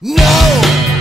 No!